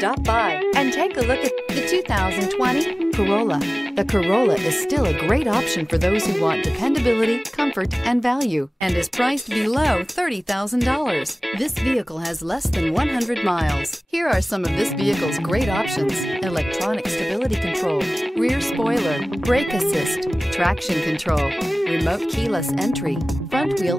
stop by and take a look at the 2020 Corolla. The Corolla is still a great option for those who want dependability, comfort, and value, and is priced below $30,000. This vehicle has less than 100 miles. Here are some of this vehicle's great options. Electronic stability control, rear spoiler, brake assist, traction control, remote keyless entry, front wheel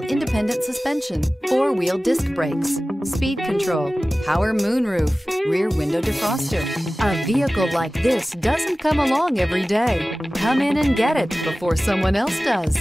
independent suspension, four wheel disc brakes, speed control, power moonroof, rear window defroster. A vehicle like this doesn't come along every day. Come in and get it before someone else does.